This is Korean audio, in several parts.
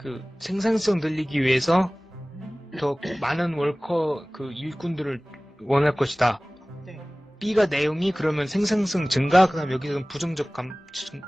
그 생산성 늘리기 위해서 더 많은 월커 그 일꾼들을 원할 것이다. 네. B가 내용이 그러면 생산성 증가, 그 다음 여기서는 부정적 감,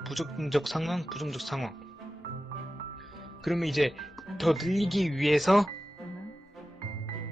부정적 상황, 부정적 상황. 그러면 이제 더 늘리기 위해서 음,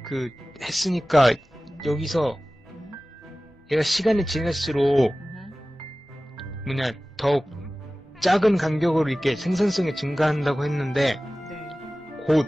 그 했으니까 여기서 음, 얘가 시간이 지날수록 음, 뭐냐 더 작은 간격으로 이렇게 생산성이 증가한다고 했는데 네. 곧,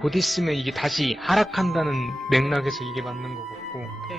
곧 있으면 이게 다시 하락한다는 맥락에서 이게 맞는 것 같고 네.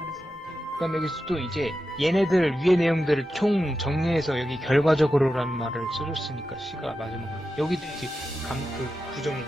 알았어요. 그다음 여기서 또 이제 얘네들 위의 내용들을 총 정리해서 여기 결과적으로라는 말을 써줬으니까 시가 마지막으로 여기도 이제 감그 부정이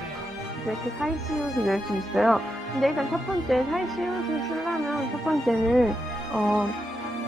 이렇게 사이시옷을 낼 수 있어요. 근데 일단 첫 번째 사이시옷을 쓰려면 첫 번째는 어,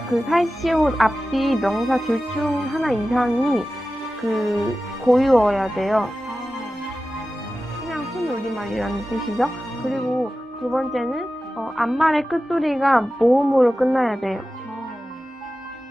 그 사이시옷 앞뒤 명사 둘 중 하나 이상이 그 고유어야 돼요. 아, 그냥 순 우리말이라는 뜻이죠. 그리고 두 번째는 어, 앞말의 끝소리가 모음으로 끝나야 돼요. 아,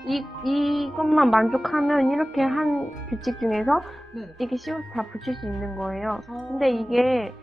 이, 이것만 만족하면 이렇게 한 규칙 중에서 네. 이렇게 시옷 다 붙일 수 있는 거예요. 아, 근데 이게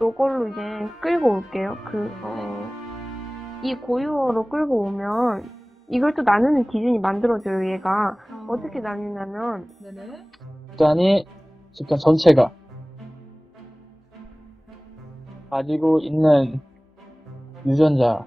요걸로 이제 끌고 올게요. 그, 어, 이 고유어로 끌고 오면 이걸 또 나누는 기준이 만들어져요, 얘가. 아, 어떻게 나뉘냐면, 네네. 집단이 집단 전체가 가지고 있는 유전자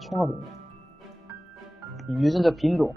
총합입니다. 이 유전자 빈도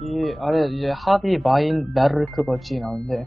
이 아래 이제 합이 마인 나르크 버치 나오는데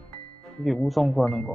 이게 우선 구하는 거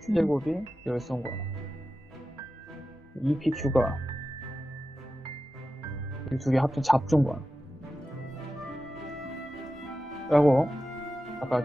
최고비 열성 구하는 거 EPQ가 이 두 개 합친 거 라고 아까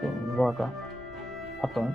그 뭐랄까 봤던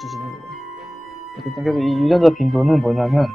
지식입니다. 그래서 이 유전자 빈도는 뭐냐면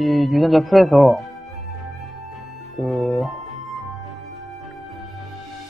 이 유전자 풀에서 그,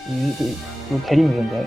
이, 그, 그 대림 유전자에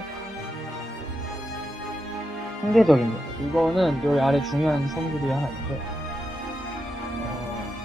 상대적인 거. 이거는 여기 아래 중요한 성질이 하나 있는데 어,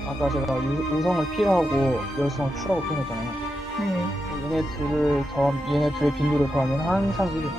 아까 제가 유- 우성을 P라고 열성을 Q라고 표현했잖아요. 네. 얘네 둘을 더함, 얘네 둘의 빈도를 더하면 항상 1이